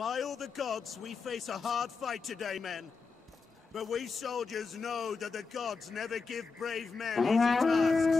By all the gods, we face a hard fight today, men. But we soldiers know that the gods never give brave men easy tasks.